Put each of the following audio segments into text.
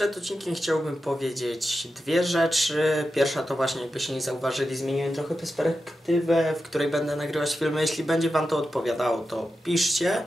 Przed odcinkiem chciałbym powiedzieć dwie rzeczy. Pierwsza to właśnie, jakbyście nie zauważyli, zmieniłem trochę perspektywę, w której będę nagrywać filmy. Jeśli będzie Wam to odpowiadało, to piszcie.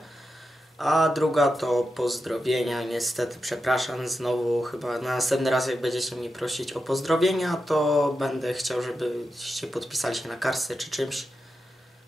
A druga to pozdrowienia. Niestety, przepraszam, znowu chyba na następny raz, jak będziecie mnie prosić o pozdrowienia, to będę chciał, żebyście podpisali się na karsce czy czymś.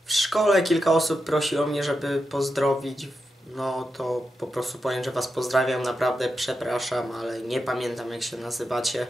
W szkole kilka osób prosiło mnie, żeby pozdrowić. No to po prostu powiem, że Was pozdrawiam, naprawdę przepraszam, ale nie pamiętam jak się nazywacie.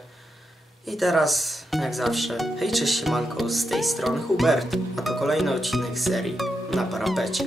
I teraz, jak zawsze, hej cześć siemanko, z tej strony Hubert, a to kolejny odcinek serii na parapecie.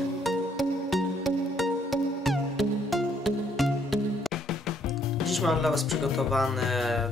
Dziś mam dla Was przygotowane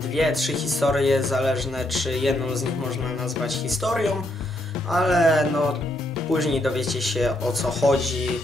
dwie, trzy historie, zależne czy jedną z nich można nazwać historią, ale no później dowiecie się o co chodzi.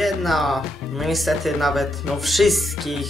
Jedna, no niestety nawet no wszystkich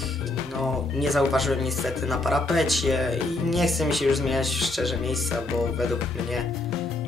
no nie zauważyłem niestety na parapecie i nie chce mi się już zmieniać szczerze miejsca, bo według mnie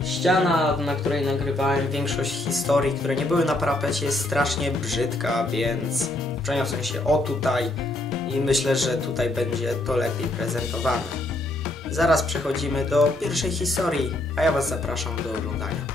ściana, na której nagrywałem większość historii, które nie były na parapecie jest strasznie brzydka, więc przeniosłem się o tutaj i myślę, że tutaj będzie to lepiej prezentowane. Zaraz przechodzimy do pierwszej historii, a ja Was zapraszam do oglądania.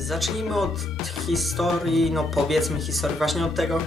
Zacznijmy od historii, no powiedzmy historii właśnie od tego,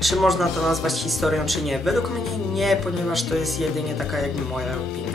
czy można to nazwać historią, czy nie. Według mnie nie, ponieważ to jest jedynie taka jakby moja opinia.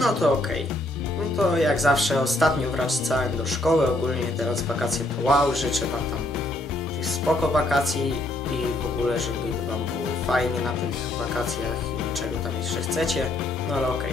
No to okej. No to jak zawsze ostatnio wracałem do szkoły, ogólnie teraz wakacje to wow, życzę Wam tam tych spoko wakacji i w ogóle, żeby Wam było fajnie na tych wakacjach i czego tam jeszcze chcecie. No ale okej.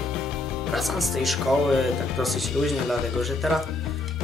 Wracam z tej szkoły tak dosyć luźnie, dlatego że teraz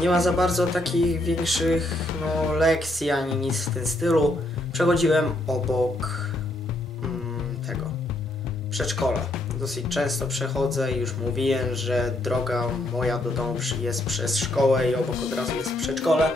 nie ma za bardzo takich większych no, lekcji ani nic w tym stylu. Przechodziłem obok mm, tego przedszkola. Dosyć często przechodzę i już mówiłem, że droga moja do domu jest przez szkołę i obok od razu jest przedszkole.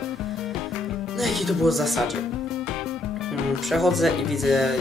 No jakie to było w zasadzie? Mm, Przechodzę i widzę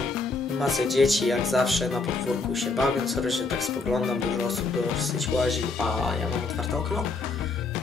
masę dzieci, jak zawsze na podwórku się bawią. Sorry, że tak spoglądam, dużo osób dosyć łazi, a ja mam otwarte okno.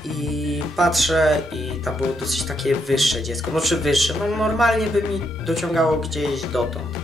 I patrzę i tam było dosyć takie wyższe dziecko. No czy wyższe? No normalnie by mi dociągało gdzieś dotąd.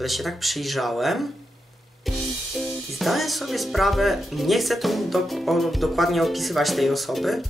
Ale się tak przyjrzałem i zdałem sobie sprawę, nie chcę tu do, o, dokładnie opisywać tej osoby,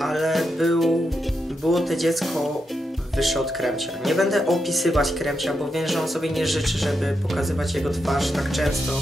ale był, było to dziecko wyższe od Kremcia. Nie będę opisywać Kremcia, bo wiem, że on sobie nie życzy, żeby pokazywać jego twarz tak często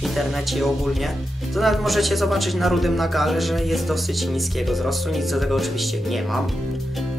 w internecie i ogólnie. To nawet możecie zobaczyć na Rudym Nagale, że jest dosyć niskiego wzrostu. Nic do tego oczywiście nie mam,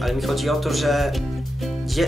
ale mi chodzi o to, że dzie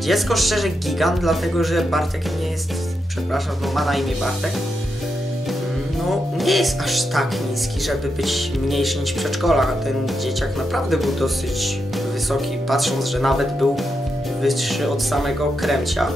dziecko szczerze gigant, dlatego że Bartek nie jest, przepraszam, no ma na imię Bartek. No, nie jest aż tak niski, żeby być mniejszy niż w przedszkolach, a ten dzieciak naprawdę był dosyć wysoki, patrząc, że nawet był wyższy od samego Kremcia.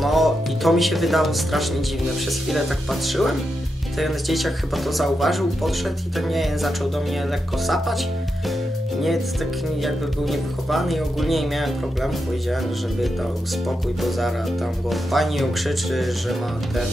No i to mi się wydało strasznie dziwne. Przez chwilę tak patrzyłem, ten dzieciak chyba to zauważył, podszedł i tak nie zaczął do mnie lekko sapać. Nie, tak jakby był niewychowany i ogólnie nie miałem problemu. Powiedziałem, żeby dał spokój, bo zaraz tam go pani okrzyczy, że ma ten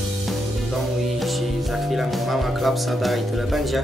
w domu iść i za chwilę mu mama klapsa da i tyle będzie.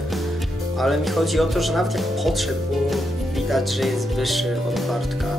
Ale mi chodzi o to, że nawet jak podszedł, było widać, że jest wyższy od Bartka.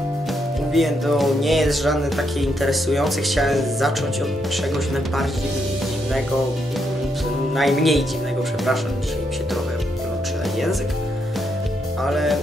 Mówiłem, to nie jest żadne takie interesujące. Chciałem zacząć od czegoś najbardziej dziwnego, najmniej dziwnego, przepraszam, dzisiaj mi się trochę plącze język. Ale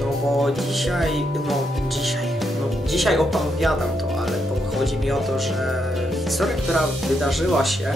no bo dzisiaj, no dzisiaj, no dzisiaj opowiadam to, ale chodzi mi o to, że historia, która wydarzyła się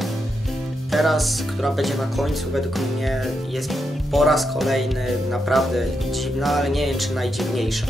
teraz, która będzie na końcu, według mnie jest po raz kolejny naprawdę dziwna, ale nie wiem czy najdziwniejsza.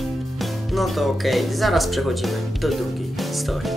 No to okej, zaraz przechodzimy do drugiej historii.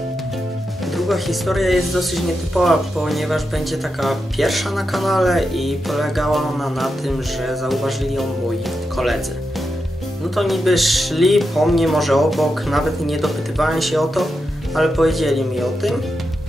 Druga historia jest dosyć nietypowa, ponieważ będzie taka pierwsza na kanale i polegała ona na tym, że zauważyli ją moi koledzy. No to niby szli po mnie, może obok, nawet nie dopytywałem się o to, ale powiedzieli mi o tym.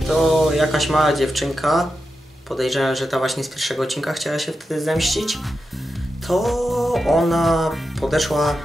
To jakaś mała dziewczynka, podejrzewam, że ta właśnie z pierwszego odcinka chciała się wtedy zemścić, to ona podeszła,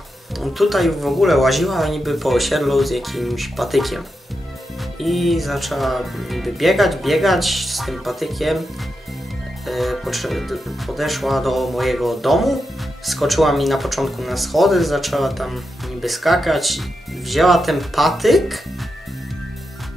tutaj w ogóle łaziła niby po osiedlu z jakimś patykiem. I zaczęła biegać, biegać z tym patykiem. E, Podeszła do mojego domu, skoczyła mi na początku na schody, zaczęła tam niby skakać, wzięła ten patyk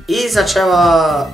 i zaczęła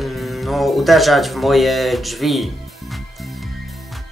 mm, no, uderzać w moje drzwi.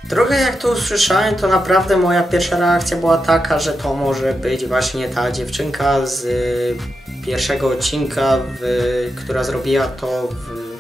Trochę jak to usłyszałem, to naprawdę moja pierwsza reakcja była taka, że to może być właśnie ta dziewczynka z y, pierwszego odcinka, w, która zrobiła to w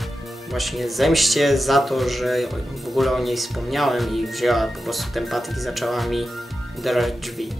właśnie zemście za to, że w ogóle o niej wspomniałem i wzięła po prostu ten patyk i zaczęła mi uderzać drzwi.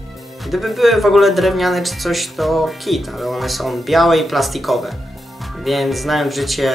Gdyby były w ogóle drewniane czy coś, to kit, ale one są białe i plastikowe. Więc znając życie,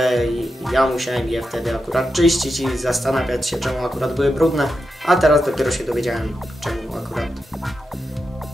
ja musiałem je wtedy akurat czyścić i zastanawiać się, czemu akurat były brudne, a teraz dopiero się dowiedziałem, czemu akurat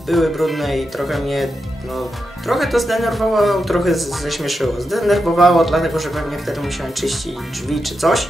były brudne i trochę mnie, no, trochę to zdenerwowało, trochę ześmieszyło. Zdenerwowało, dlatego że pewnie wtedy musiałem czyścić drzwi czy coś.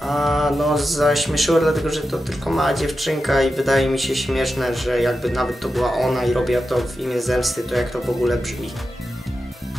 A no zaśmieszyło, dlatego że to tylko mała dziewczynka i wydaje mi się śmieszne, że jakby nawet to była ona i robiła to w imię zemsty, to jak to w ogóle brzmi.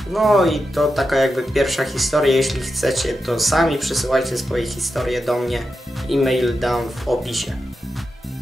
No i to taka jakby pierwsza historia. Jeśli chcecie, to sami przysyłajcie swoje historie do mnie. E-mail dam w opisie.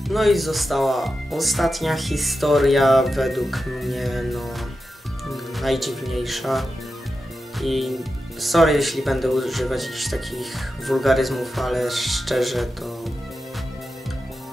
No i została ostatnia historia, według mnie no najdziwniejsza. I sorry, jeśli będę używać jakichś takich wulgaryzmów, ale szczerze to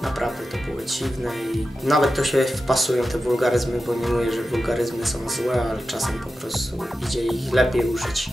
naprawdę to było dziwne i nawet to się wpasują te wulgaryzmy, bo nie mówię, że wulgaryzmy są złe, ale czasem po prostu idzie ich lepiej użyć.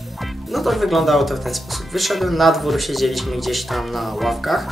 No to wyglądało to w ten sposób. Wyszedłem na dwór, siedzieliśmy gdzieś tam na ławkach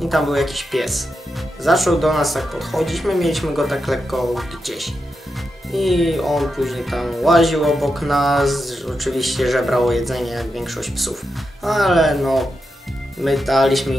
i tam był jakiś pies. Zaczął do nas tak podchodzić, my mieliśmy go tak lekko gdzieś. I on później tam łaził obok nas, oczywiście żebrał jedzenie jak większość psów. Ale no, my daliśmy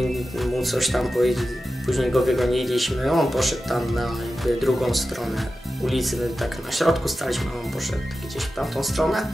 mu coś tam powiedzieć, później go wygoniliśmy, on poszedł tam na jakby drugą stronę ulicy, tak na środku staliśmy, on poszedł gdzieś w tamtą stronę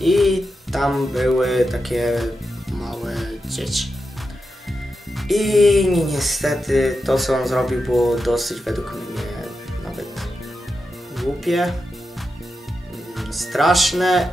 i tam były takie małe dzieci. I niestety to co on zrobił było dosyć według mnie nawet głupie, mm, straszne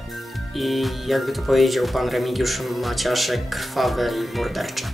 i jakby to powiedział pan Remigiusz Maciaszek, krwawe i mordercze.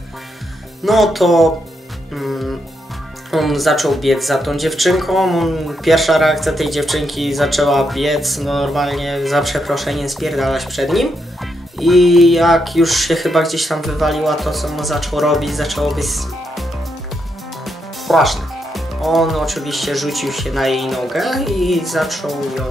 No to on zaczął biec za tą dziewczynką, pierwsza reakcja tej dziewczynki zaczęła biec, no normalnie za przeproszeniem spierdalać przed nim. I jak już się chyba gdzieś tam wywaliła to, co on zaczął robić, zaczęło być straszne. On oczywiście rzucił się na jej nogę i zaczął ją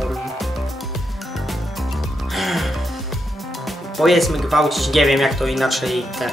powiedzmy gwałcić, nie wiem jak to inaczej ten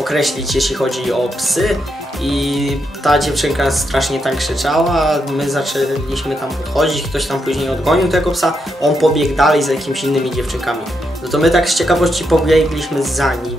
określić, jeśli chodzi o psy. I ta dziewczynka strasznie tak krzyczała, my zaczęliśmy tam podchodzić, ktoś tam później odgonił tego psa, on pobiegł dalej za jakimiś innymi dziewczynkami. No to my tak z ciekawości pobiegliśmy za nim.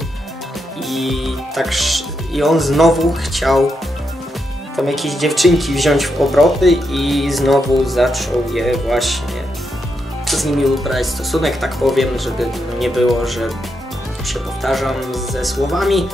I tak i on znowu chciał tam jakieś dziewczynki wziąć w obroty i znowu zaczął je właśnie z nimi uprawiać stosunek, tak powiem, żeby nie było, że się powtarzam ze słowami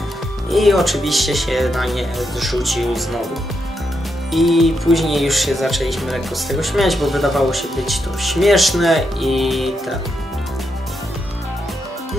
i oczywiście się na nie rzucił znowu. I później już się zaczęliśmy lekko z tego śmiać, bo wydawało się być to śmieszne i ten.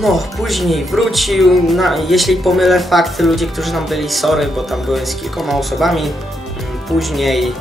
No, później wrócił, na, jeśli pomylę fakty, ludzie, którzy tam byli, sorry, bo tam byłem z kilkoma osobami. Mm, później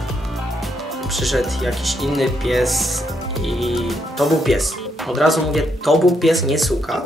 przyszedł jakiś inny pies i to był pies. Od razu mówię, to był pies, nie suka.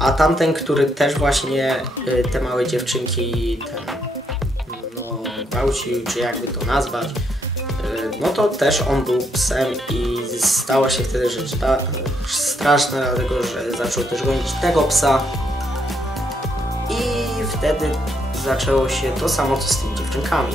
A tamten, który też właśnie y, te małe dziewczynki ten, no, gwałcił, czy jakby to nazwać, y, no to też on był psem i stało się wtedy rzecz ta, straszna, dlatego że zaczął też gonić tego psa i wtedy zaczęło się to samo co z tymi dziewczynkami.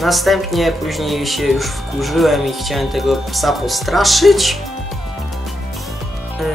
Następnie później się już wkurzyłem i chciałem tego psa postraszyć.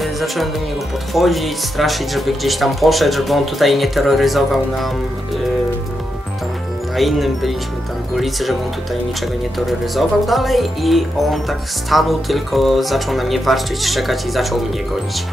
Yy, zacząłem do niego podchodzić, straszyć, żeby gdzieś tam poszedł, żeby on tutaj nie terroryzował nam. Yy, tam na innym byliśmy tam w ulicy, żeby on tutaj niczego nie terroryzował dalej i on tak stanął, tylko zaczął na mnie warczyć, szczekać i zaczął mnie gonić.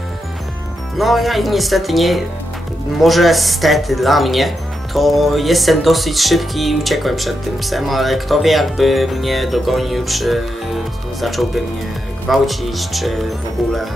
No ja niestety nie, może stety dla mnie, to jestem dosyć szybki i uciekłem przed tym psem, ale kto wie jakby mnie dogonił, czy zacząłby mnie gwałcić, czy w ogóle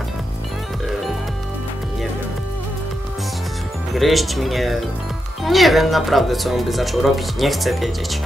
gryźć mnie. Nie wiem naprawdę co on by zaczął robić, nie chcę wiedzieć.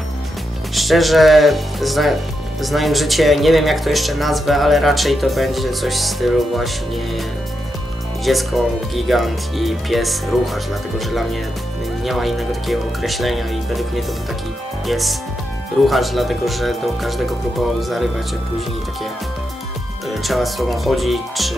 Szczerze zna, znając życie, nie wiem jak to jeszcze nazwę, ale raczej to będzie coś w stylu właśnie dziecko, gigant i pies ruchacz, dlatego że dla mnie nie ma innego takiego określenia i według mnie to był taki pies ruchacz, dlatego że do każdego próbował zarywać, a później takie e, trzeba z chodzić, czy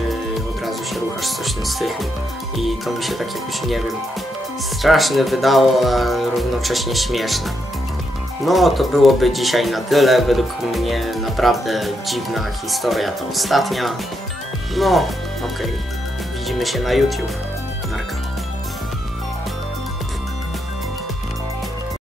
się ruchasz, coś w tym stylu. I to mi się tak jakoś, nie wiem, straszne wydało, a równocześnie śmieszne. No, to byłoby dzisiaj na tyle. Według mnie naprawdę dziwna historia ta ostatnia. No, okej. Widzimy się na YouTube.